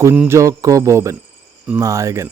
കുഞ്ചോക്കോ ബോബൻ നായകൻ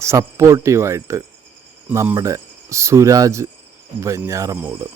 സപ്പോർട്ടീവായിട്ട് നമ്മുടെ സുരാജ് വെഞ്ഞാറമൂട്.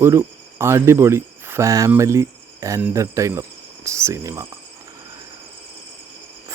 ഒരു അടിപൊളി ഫാമിലി എന്റർടൈനർ സിനിമ.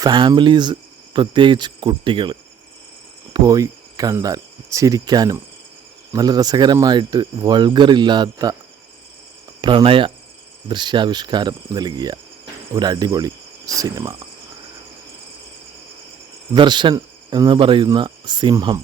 ഫാമിലീസ് പ്രത്യേകിച്ച് കുട്ടികൾ പോയി കണ്ടാൽ ചിരിക്കാനും നല്ല രസകരമായിട്ട് വൾഗറില്ലാത്ത പ്രണയ ദൃശ്യാവിഷ്കാരം നൽകിയ ഒരു അടിപൊളി സിനിമ. ദർശൻ എന്ന് പറയുന്ന സിംഹം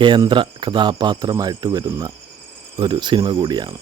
കേന്ദ്ര കഥാപാത്രമായിട്ട് വരുന്ന ഒരു സിനിമ കൂടിയാണ്.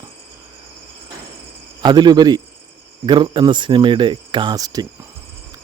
അതിലുപരി ഗർ എന്ന സിനിമയുടെ കാസ്റ്റിംഗ്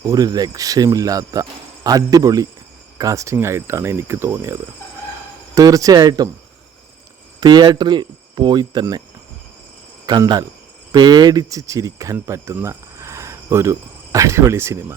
ഒരു രക്ഷയുമില്ലാത്ത അടിപൊളി കാസ്റ്റിംഗ് ആയിട്ടാണ് എനിക്ക് തോന്നിയത്. തീർച്ചയായിട്ടും തിയേറ്ററിൽ പോയി തന്നെ കണ്ടാൽ പേടിച്ച് ചിരിക്കാൻ പറ്റുന്ന ഒരു അടിപൊളി സിനിമ.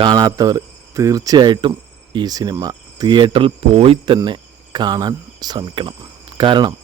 കാണാത്തവർ തീർച്ചയായിട്ടും ഈ സിനിമ തിയേറ്ററിൽ പോയി തന്നെ കാണാൻ ശ്രമിക്കണം. കാരണം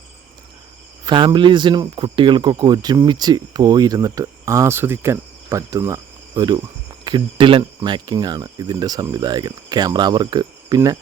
ഫാമിലീസിനും കുട്ടികൾക്കൊക്കെ ഒരുമിച്ച് പോയിരുന്നിട്ട് ആസ്വദിക്കാൻ പറ്റുന്ന ഒരു കിഡിലൻ മേക്കിംഗ് ആണ് ഇതിന്റെ സംവിധായകൻ. ക്യാമറ വർക്ക് പിന്നെ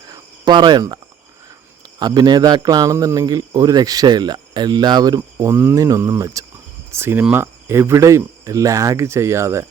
പറയണ്ട. അഭിനേതാക്കളാണെന്നുണ്ടെങ്കിൽ ഒരു രക്ഷയില്ല. എല്ലാവരും ഒന്നിനൊന്നും മെച്ചം. സിനിമ എവിടെയും ലാഗ് ചെയ്യാതെ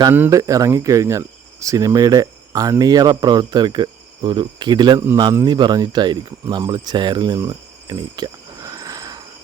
കണ്ട് ഇറങ്ങിക്കഴിഞ്ഞാൽ സിനിമയുടെ അണിയറ പ്രവർത്തകർക്ക് ഒരു കിടിലൻ നന്ദി പറഞ്ഞിട്ടായിരിക്കും നമ്മൾ ചെയറിൽ നിന്ന് എണീക്കുക.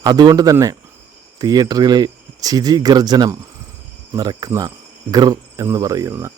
അതുകൊണ്ട് തന്നെ തിയേറ്ററുകളിൽ ചിരി ഗർജനം നിറക്കുന്ന ഗർ എന്ന് പറയുന്ന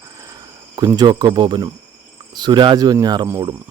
കുഞ്ചോക്കോ ബോബനും സുരാജ് വഞ്ഞാറമ്മോടും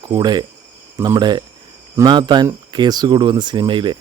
കൂടെ നമ്മുടെ നാ താൻ കേസ് കൊടുവെന്ന സിനിമയിലെ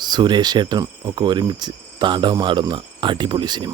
സുരേഷ് ഏട്ടനും ഒക്കെ ഒരുമിച്ച് താണ്ഡവമാടുന്ന അടിപൊളി സിനിമ.